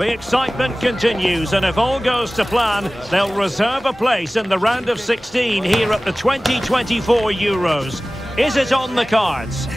The excitement continues, and if all goes to plan, they'll reserve a place in the round of 16 here at the 2024 Euros. Is it on the cards?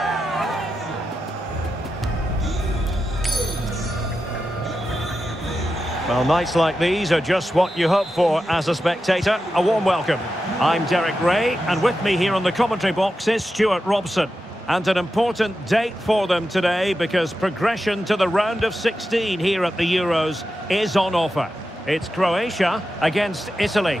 Well, nights like these are just what you hope for as a spectator. A warm welcome. I'm Derek Ray, and with me here on the commentary box is Stuart Robson. And an important date for them today because progression to the round of 16 here at the Euros is on offer. It's Croatia against Italy.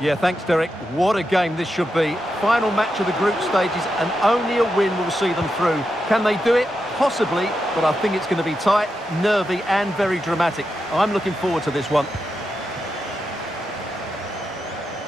Yeah, thanks, Derek. What a game this should be. Final match of the group stages, and only a win will see them through. Can they do it? Possibly, but I think it's going to be tight, nervy and very dramatic. I'm looking forward to this one.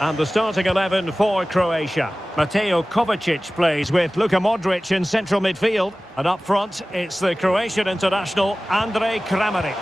And the starting 11 for Croatia. Mateo Kovacic plays with Luka Modric in central midfield. And up front, it's the Croatian international Andrej Kramaric.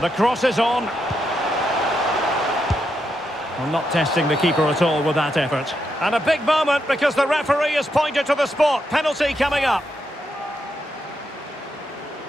The cross is on. Well, not testing the keeper at all with that effort. And a big moment because the referee has pointed to the spot. Penalty coming up.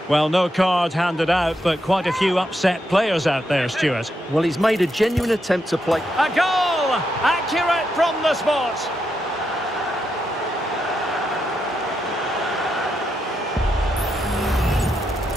Well, no card handed out, but quite a few upset players out there, Stuart. Well, he's made a genuine attempt to play. A goal! Accurate from the spot.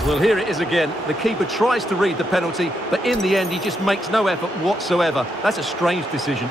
Well, here it is again. The keeper tries to read the penalty, but in the end, he just makes no effort whatsoever. That's a strange decision.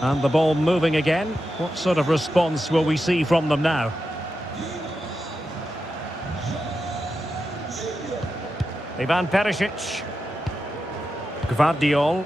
And the ball moving again. What sort of response will we see from them now? Ivan Perisic. Gvardiol.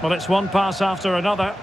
Well, it's one pass after another.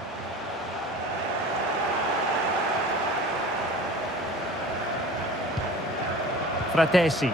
Fratesi.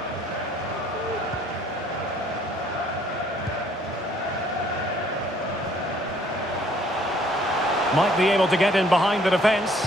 Might be able to get in behind the defence.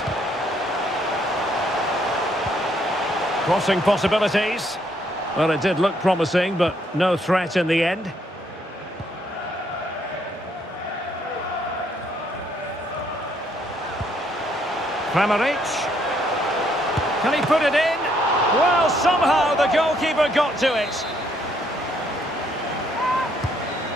Crossing possibilities. Well, it did look promising, but no threat in the end. Kramaric. Can he put it in? Well, somehow the goalkeeper got to it.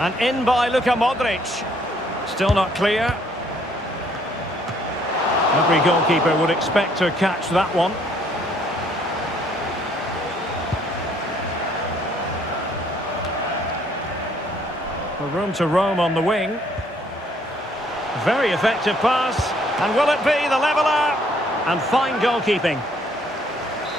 And in by Luka Modric. Still not clear. Every goalkeeper would expect to catch that one. A room to roam on the wing. Very effective pass. And will it be the leveller? And fine goalkeeping.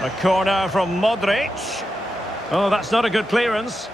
A corner from Modric. Oh, that's not a good clearance.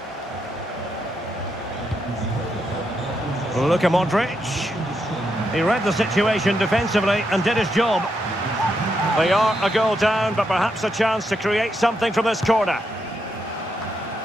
Look at Modric. He read the situation defensively and did his job. They are a goal down, but perhaps a chance to create something from this corner.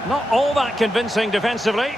Not all that convincing defensively.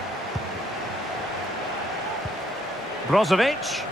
Brozovic.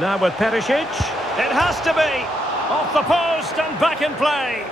Now with Perisic. It has to be. Off the post and back in play.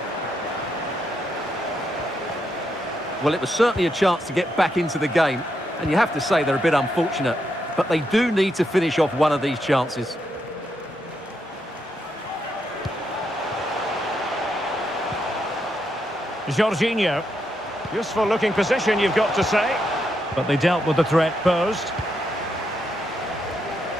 Well, it was certainly a chance to get back into the game. And you have to say they're a bit unfortunate. But they do need to finish off one of these chances. Jorginho. Useful looking position, you've got to say. But they dealt with the threat posed.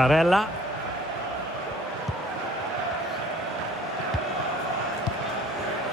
Barella.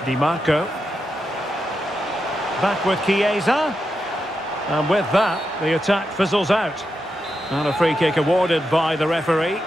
Di Marco. Back with Chiesa. And with that, the attack fizzles out. And a free kick awarded by the referee.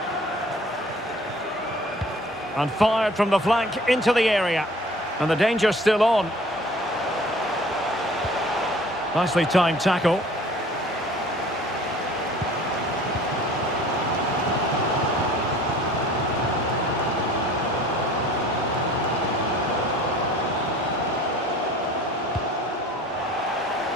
And fired from the flank into the area. And the danger's still on. Nicely timed tackle.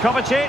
Kovacic.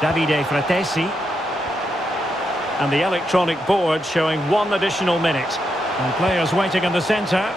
Davide Fratesi. And the electronic board showing one additional minute. And players waiting in the centre.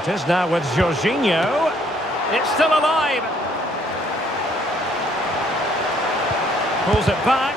It is now with Jorginho. It's still alive. Pulls it back.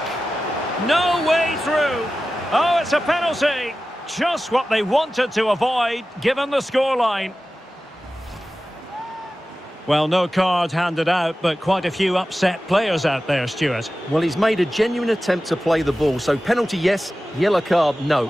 No way through. Oh, it's a penalty. Just what they wanted to avoid, given the scoreline. Well, no card handed out, but quite a few upset players out there, Stuart. Well, he's made a genuine attempt to play the ball, so penalty yes, yellow card no.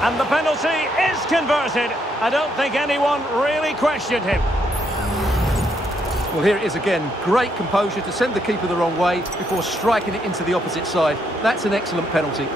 And the penalty is converted. I don't think anyone really questioned him. Well, here it is again. Great composure to send the keeper the wrong way before striking it into the opposite side. That's an excellent penalty.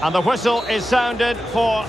And the whistle is sounded for...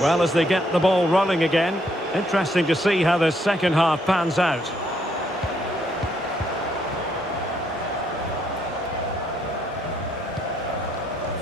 Well, as they get the ball rolling again, interesting to see how the second half pans out.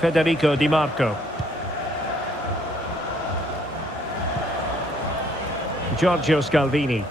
Federico Di Marco. Giorgio Scalvini.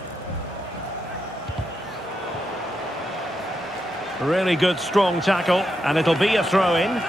Really good strong tackle and it'll be a throw-in.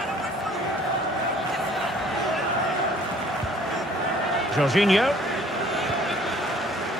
Jorginho.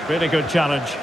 Really good challenge.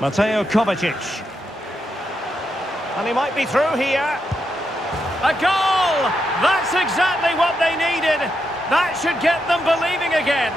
Mateo Kovacic. And he might be through here. A goal! That's exactly what they needed. That should get them believing again.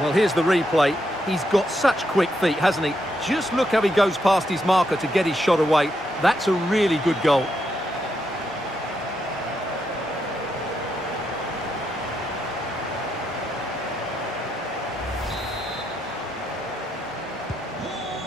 Well, here's the replay. He's got such quick feet, hasn't he? Just look how he goes past his marker to get his shot away. That's a really good goal.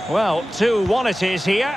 Well, 2-1 it is here.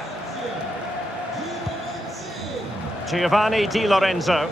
Giovanni Di Lorenzo.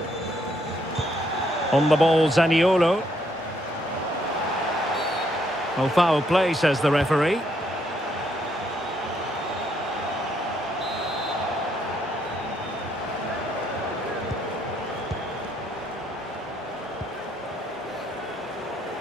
On the ball, Zaniolo. Well, foul play, says the referee.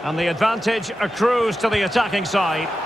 And the advantage accrues to the attacking side.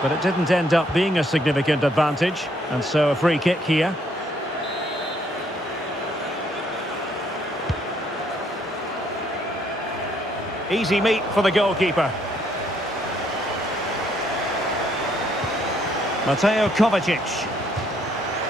But it didn't end up being a significant advantage. And so a free kick here. Easy meet for the goalkeeper. Mateo Kovacic.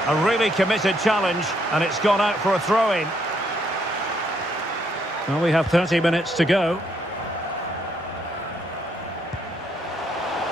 A really committed challenge, and it's gone out for a throw-in. Well, we have 30 minutes to go.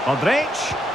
Modric.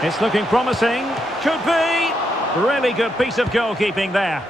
It's looking promising. Could be. Really good piece of goalkeeping there.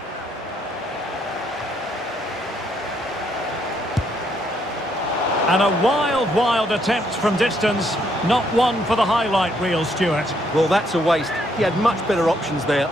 And a wild, wild attempt from distance. Not one for the highlight reel, Stuart. Well, that's a waste. He had much better options there.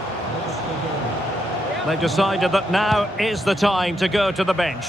They've decided that now is the time to go to the bench.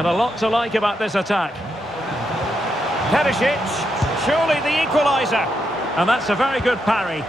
And a lot to like about this attack. Perisic, surely the equaliser. And that's a very good parry.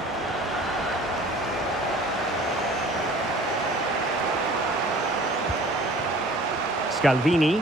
Scalvini.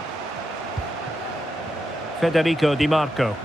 Federico Di Marco.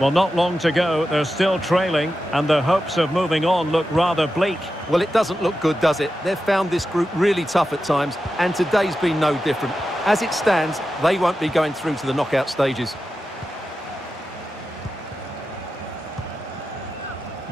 Well, not long to go. They're still trailing, and their hopes of moving on look rather bleak. Well, it doesn't look good, does it? They've found this group really tough at times, and today's been no different. As it stands, they won't be going through to the knockout stages.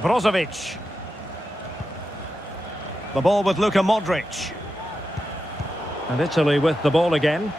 Brozovic. The ball with Luka Modric. And Italy with the ball again.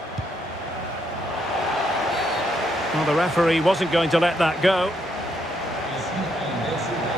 Well, the referee wasn't going to let that go.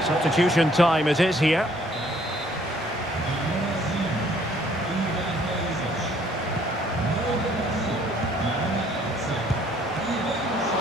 Substitution time it is here.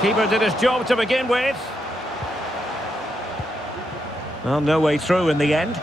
Keeper did his job to begin with. Well, no way through in the end.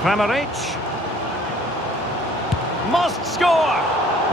Kramaric. Must score!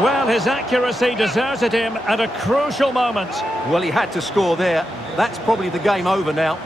Well, his accuracy deserted him at a crucial moment. Well, he had to score there. That's probably the game over now.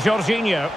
Jorginho.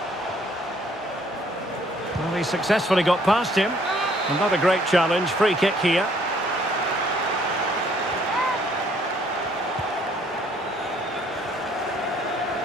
Well, he successfully got past him. Another great challenge. Free kick here.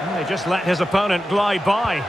Well, he just let his opponent glide by.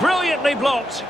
Brilliantly blocked.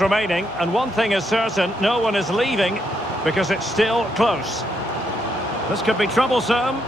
remaining and one thing is certain no one is leaving because it's still close this could be troublesome.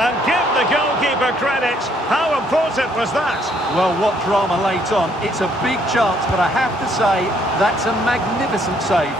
And give the goalkeeper credit. How important was that? Well, what drama late on. It's a big chance, but I have to say, that's a magnificent save.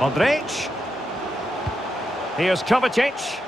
Modric. Here's Kovacic.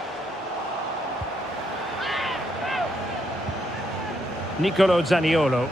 Nicolo Zaniolo.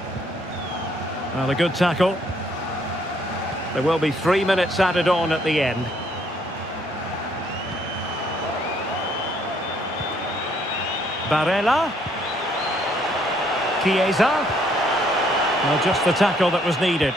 Well, a good tackle. There will be three minutes added on at the end. Barella. Chiesa. Well, just the tackle that was needed.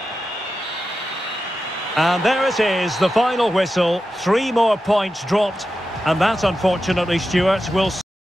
And there it is, the final whistle. Three more points dropped. And that, unfortunately, Stuart, will...